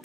Hi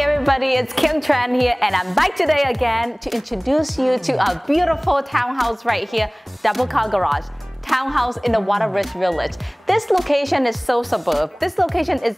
everybody, it's Kim Tran here and I'm back today again to introduce you to a beautiful townhouse right here, double car garage. Townhouse in the Wateridge Village. This location is so suburb. This location is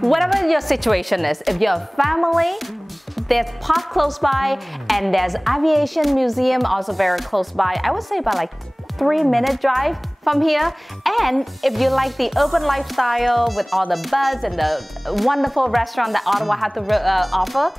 whatever your situation is. If you're a family, there's park close by and there's aviation museum also very close by. I would say about like three minute drive from here. And if you like the urban lifestyle with all the buzz and the wonderful restaurant that Ottawa has to uh, offer,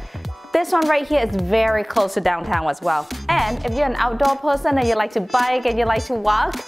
this one right here is very close to downtown as well. And if you're an outdoor person and you like to bike and you like to walk,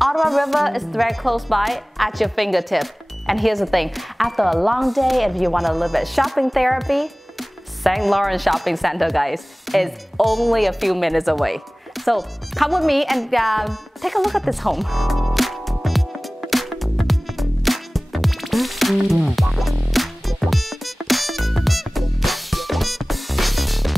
Ottawa River is very close by at your fingertip. And here's the thing, after a long day, if you want a little bit shopping therapy, St. Laurent Shopping Center, guys, is only a few minutes away. So come with me and uh, take a look at this home.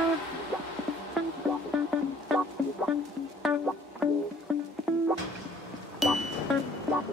Thank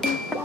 you.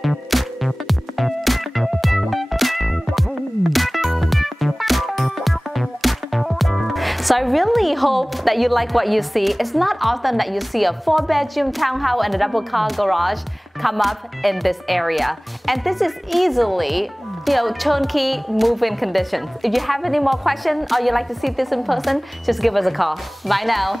So I really hope that you like what you see. It's not often that you see a four bedroom townhouse and a double car garage come up in this area. And this is easily you know, turnkey move-in conditions. If you have any more questions or you'd like to see this in person, just give us a call. Bye now.